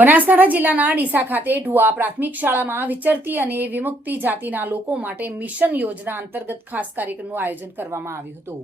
બનાસકાંઠા જિલ્લાના ડીસા ખાતે ઢુઆ પ્રાથમિક શાળામાં વિચરતી અને વિમુક્તિ જાતિના લોકો માટે મિશન યોજના અંતર્ગત ખાસ કાર્યક્રમનું આયોજન કરવામાં આવ્યું હતું.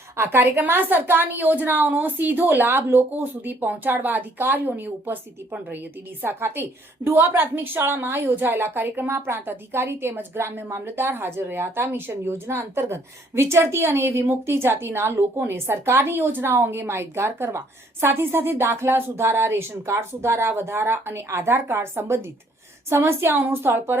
આ કાર્યક્રમમાં સરકારની યોજનાઓનો સીધો લાભ લોકો સુધી પહોંચાડવા અધિકારીઓની ઉપસ્થિતિ પણ રહી હતી. ડીસા ખાતે ડુઆ પ્રાથમિક શાળામાં યોજાયેલા કાર્યક્રમમાં પ્રાંત અધિકારી તેમજ ગ્રામ્ય મામલતદાર હાજર રહ્યા હતા. મિશન યોજના અંતર્ગત વિચરતી અને વિમુક્તિ જાતિના લોકોને સરકારની યોજનાઓ અંગે માહિતગાર કરવા, સાથે સાથે દાખલા સુધારા, રેશન કાર્ડ સુધારા, વધારા અને આધાર કાર્ડ સંબંધિત સમસ્યાઓનું સ્થળ પર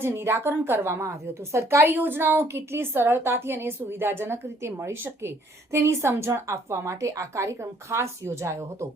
જ નિરાકરણ કરવામાં આવ્યું હતું. સરકારી યોજનાઓ કેટલી સરળતાથી અને સુવિધાજનક રીતે મળી શકે તેની સમજણ આપવા માટે આ કાર્યક્રમ ખાસ યોજાયો હતો.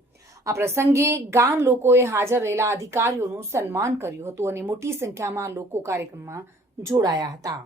આ પ્રસંગે ગામ લોકોએ હાજર રહેલા અધિકારીઓનું સન્માન કર્યું હતું અને મોટી સંખ્યામાં લોકો કાર્યક્રમમાં જોડાયા હતા.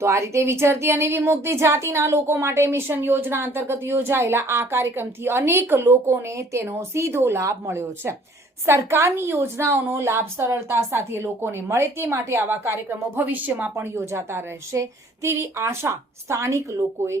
તો આ રીતે વિચરતી અને વિમુક્તિ જાતિના લોકો માટે મિશન યોજના અંતર્ગત યોજાયેલા આ કાર્યક્રમથી અનેક લોકોને તેનો સીધો લાભ મળ્યો છે. સરકારની યોજનાઓનો લાભ સરળતા સાથે લોકોને મળે તે માટે આવા કાર્યક્રમો ભવિષ્યમાં પણ યોજાતા રહેશે તેવી આશા સ્થાનિક લોકોએ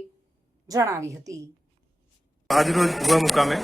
જણાવી હતી. આજરોજ ભુવા મુકામે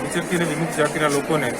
વિચરતી અને વિમુક્ત જાતિના લોકોને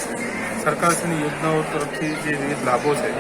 સરકારશ્રીની યોજનાઓ તરફથી જે વિવિધ લાભો છે,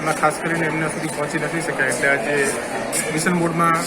એમાં ખાસ કરીને એમના સુધી પહોંચી નથી શક્યા એટલે આજે મિશન મોડમાં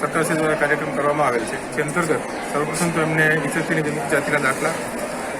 સરકારશ્રી દ્વારા કાર્યક્રમ કરવામાં આવેલ છે. જે અંતર્ગત સર્વપ્રથમ તો એમને અને વિમુક્ત જાતિના દાખલા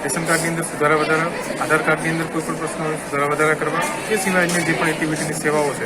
રેશન કાર્ડની અંદર સુધારા વધારા, આધાર કાર્ડની અંદર કોઈ પણ પ્રશ્નો સુધારા વધારા કરવા, એ સિવાયની જે પણ એક્ટિવિટીની સેવાઓ છે,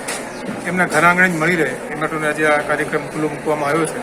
એમના ઘર આંગણે જ મળી રહે, એ માટેનો આજે આ કાર્યક્રમ ખુલ્લો મૂકવામાં આવ્યો છે.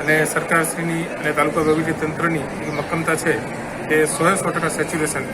અને સરકારશ્રીની અને તાલુકા વહીવટી તંત્રની મક્કમતા છે એ સો સો ટકા સેચ્યુરેશન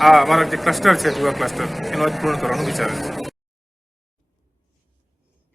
આ અમારા જે ક્લસ્ટર છે, યુવા ક્લસ્ટર, એનો જ પૂર્ણ કરવાનું વિચાર છે.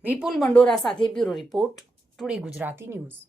વિપુલ મંડોરા સાથે bureau report, today Gujarati news.